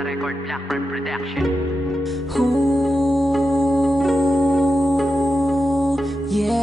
na record Blackburn Production Ooh, yeah.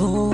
Oh,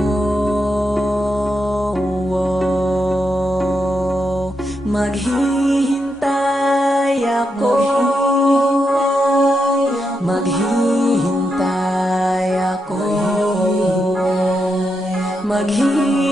oh. Maghihintay ako. Maghihintay ako. Maghihintay.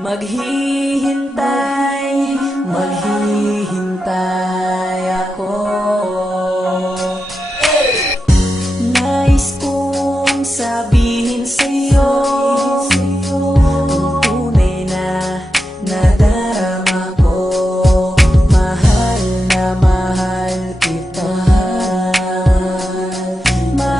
Maghihintay. Maghihintay ako. Nais kong sabihin sa'yo Ang tunay na nadarama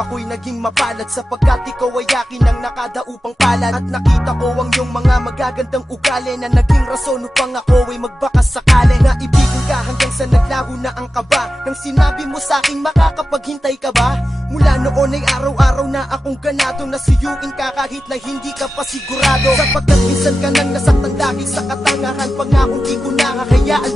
ako'y naging mapalad Sapagkat ikaw ay akin ang nakadaupang palad. At nakita ko ang iyong mga magagandang ugali Na naging rason upang ako ay magbakas sakali. Naibigan ka hanggang sa naglaho na ang kaba. Nang sinabi mo sa akin makakapaghintay ka ba? Mula noon ay araw-araw na akong ganado Na suyuin ka kahit na hindi ka pa sigurado. Sapagkat minsan ka nang nasaktan lagi sa katangahan Pangakong di ko nakakayaan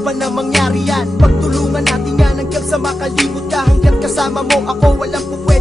pa na mangyari yan. Pagtulungan natin yan hanggang sa makalimot ka. Hanggang kasama mo ako walang po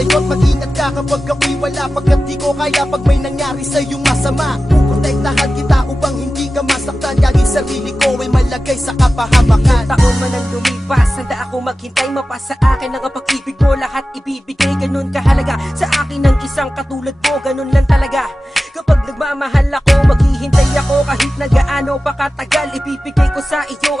sa'yo at mag-ingat ka kapag ako'y wala. Pagkat di ko kaya pag may nangyari sa'yong masama. Puprotektahan kita upang hindi ka masaktan. Kahit sarili ko ay malagay sa kapahamakan. Taon man ang lumipas, handa ako maghintay. Mapasa akin ang pag-ibig mo Lahat ibibigay, ganun kahalaga. Sa akin ang isang katulad mo Ganun lang talaga. Kapag nagmamahal ako, maghihintay ako. Kahit na gaano pa katagal Ibibigay ko sa iyo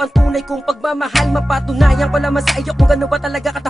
ang tunay kong pagmamahal. Mapatunayan ko lamang sa iyo Kung gano'n ba talaga katapat Ang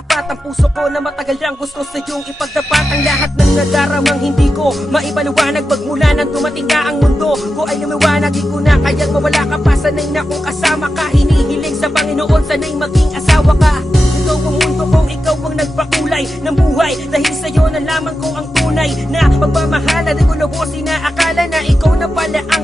puso ko na matagal lang gusto sa iyong ipagtapat. Ang lahat ng nadaramang hindi ko Maipaliwanag. Magmula nang dumating ka ang mundo Ko ay lumiwanag, di ko na kaya't mawala ka pa. Sanay na kung kasama ka. Hinihiling sa Panginoon Sanay maging asawa ka. Ikaw ang mundo kong ikaw ang nagpakulay ng buhay. Dahil sa'yo nalaman ko ang tunay Na pagmamahal na di ko lubusin na akala na ikaw na pala ang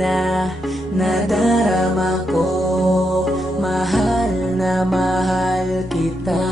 na nadarama ko. Mahal na mahal kita.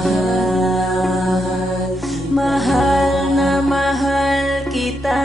Mahal na mahal kita.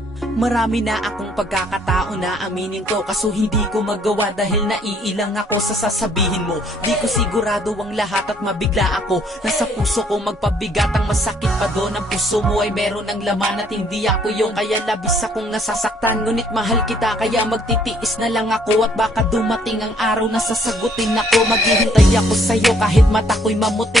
Marami na akong pagkakataon na aminin ko. Kaso hindi ko magawa dahil naiilang ako sa sasabihin mo. Di ko sigurado ang lahat at mabigla ako. Nasa puso ko magpabigat ang masakit pa doon. Ang puso mo ay meron ng laman at hindi ako yung Kaya labis akong nasasaktan Ngunit mahal kita kaya magtitiis na lang ako At baka dumating ang araw na sasagutin ako. Maghihintay ako sa'yo kahit mata ko'y mamuti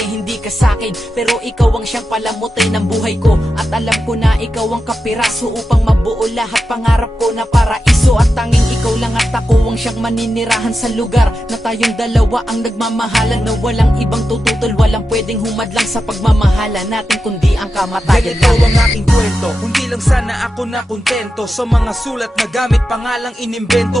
Hindi ka sa'kin. Pero ikaw ang siyang palamuti ng buhay ko. At alam ko na ikaw ang kapiraso upang mabuo lahat. Pangarap ko na paraiso At tanging ikaw lang at ako ang siyang maninirahan sa lugar Na tayong dalawa ang nagmamahalan Na walang ibang tututol, walang pwedeng humadlang sa pagmamahala natin Kundi ang kamatayan Ganito lang ang aking kwento Kundi lang sana ako na kontento Sa mga sulat na gamit pangalang inimbento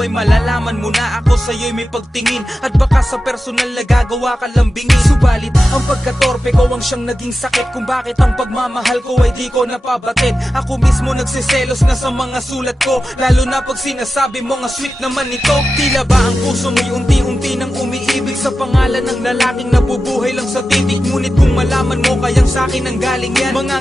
Ay malalaman mo na ako sa'yo'y may pagtingin At baka sa personal na gagawa ka lambingin Subalit ang pagkatorpe ko ang siyang naging sakit Kung bakit ang pagmamahal ko ay di ko napabatid Ako mismo nagsiselos na sa mga sulat ko Lalo na pag sinasabi mo nga sweet naman ito. Tila ba ang puso mo'y unti-unti nang umiibig Sa pangalan ng lalaking nabubuhay lang sa titik? Ngunit kung malaman mo kayang sa akin ang galing yan Mga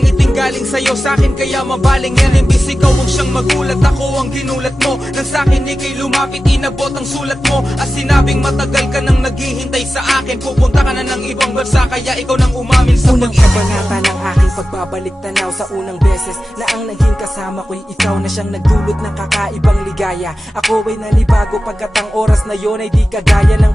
ngiting galing sa'yo sa akin kaya mabaling yan. Imbis ikaw ang siyang magulat ako ang ginulat mo. Nang sa akin ikay lumapit inabot ang sulat mo. At sinabing matagal ka nang naghihintay sa akin. Pupunta ka na ng ibang bansa kaya ikaw nang umamin sa Unang kabanata ng aking pagbabalik tanaw sa unang beses Na ang naging kasama ko'y ikaw na siyang nagdulot ng kakaibang maligaya. Ako ay nanibago pagkat ang oras na yon ay di kagaya ng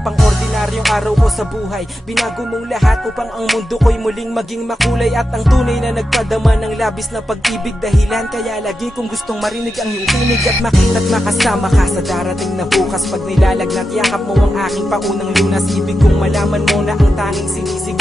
pang-ordinaryong araw ko sa buhay. Binago mong lahat upang ang mundo ko'y muling maging makulay At ang tunay na nagpadama ng labis na pag-ibig Dahilan. Kaya lagi kong gustong marinig ang iyong tinig At makita't makasama ka sa darating na bukas. Pag nilalagnat yakap mo ang aking paunang lunas. Ibig kong malaman mo na ang tanging sinisig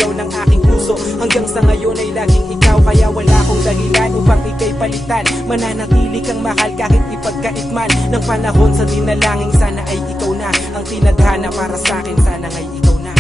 palitan Mananatili kang mahal kahit ipagkait man Ng panahon sa dinalangin Sana ay ikaw na Ang tinadhana para sa akin Sana ay ikaw na.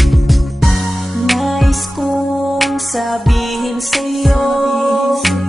Nais nice kong sabihin sa'yo Sabihin sa'yo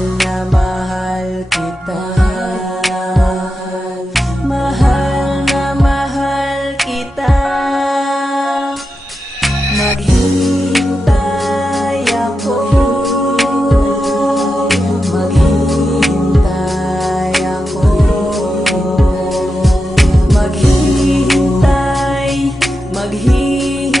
你。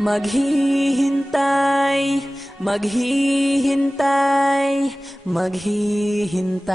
Maghihintay, maghihintay, maghihintay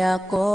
ako.